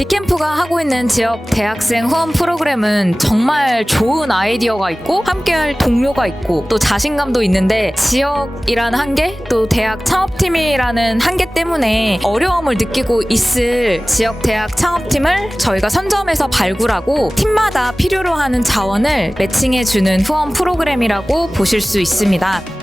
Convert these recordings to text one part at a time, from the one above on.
디캠프가 하고 있는 지역 대학생 후원 프로그램은 정말 좋은 아이디어가 있고 함께할 동료가 있고 또 자신감도 있는데 지역이라는 한계 또 대학 창업팀이라는 한계 때문에 어려움을 느끼고 있을 지역 대학 창업팀을 저희가 선점해서 발굴하고 팀마다 필요로 하는 자원을 매칭해주는 후원 프로그램이라고 보실 수 있습니다.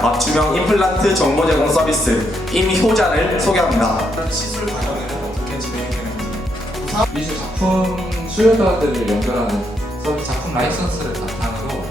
맞춤형 임플란트 정보 제공 서비스 임효자를 소개합니다. 시술 과정에는 어떻게 진행되는지 미술 작품 수요자들을 연결하는 서비스 작품 라이선스를 바탕으로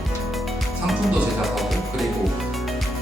상품도 제작하고 그리고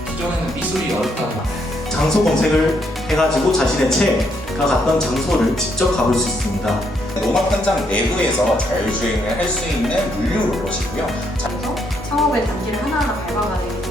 기존에는 미술이 어렵다고 장소 검색을 해가지고 자신의 채가 갔던 장소를 직접 가볼 수 있습니다. 농업 현장 내부에서 자율주행을 할 수 있는 물류 로봇이고요. 그래서 창업의 단계를 하나하나 밟아가는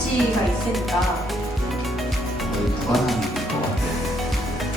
스테이지가 있으니까 거의 무관한 것 같아요.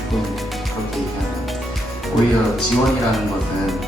조금 그렇게 얘기하면 오히려 지원이라는 것은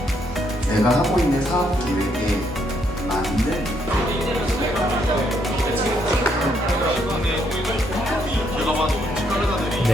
내가 하고 있는 사업 계획에 맞는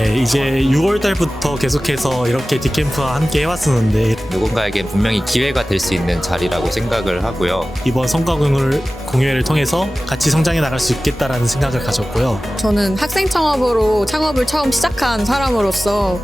네, 이제 6월 달부터 계속해서 이렇게 디캠프와 함께 해왔었는데 누군가에게 분명히 기회가 될 수 있는 자리라고 생각을 하고요. 이번 성과 공유를, 공유회를 통해서 같이 성장해 나갈 수 있겠다라는 생각을 가졌고요. 저는 학생 창업으로 창업을 처음 시작한 사람으로서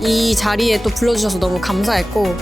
이 자리에 또 불러주셔서 너무 감사했고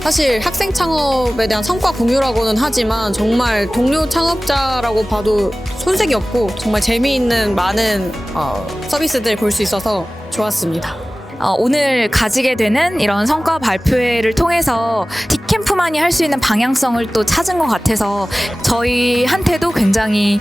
사실 학생 창업에 대한 성과 공유라고는 하지만 정말 동료 창업자라고 봐도 손색이 없고 정말 재미있는 많은 어, 서비스들 볼 수 있어서 좋았습니다. 어, 오늘 가지게 되는 이런 성과 발표회를 통해서 디캠프만이 할 수 있는 방향성을 또 찾은 것 같아서 저희한테도 굉장히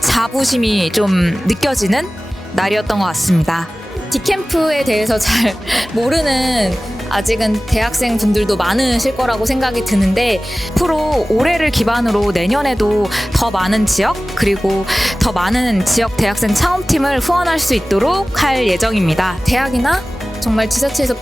자부심이 좀 느껴지는 날이었던 것 같습니다. 디캠프에 대해서 잘 모르는 아직은 대학생 분들도 많으실 거라고 생각이 드는데 앞으로 올해를 기반으로 내년에도 더 많은 지역 그리고 더 많은 지역 대학생 창업팀을 후원할 수 있도록 할 예정입니다. 대학이나 정말 지자체에서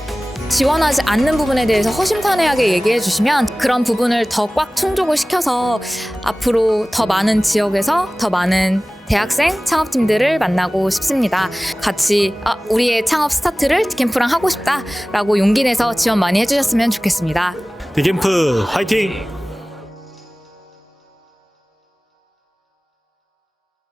지원하지 않는 부분에 대해서 허심탄회하게 얘기해 주시면 그런 부분을 더 꽉 충족을 시켜서 앞으로 더 많은 지역에서 더 많은 대학생 창업팀들을 만나고 싶습니다. 같이 아, 우리의 창업 스타트를 디캠프랑 하고 싶다라고 용기 내서 지원 많이 해주셨으면 좋겠습니다. 디캠프 화이팅!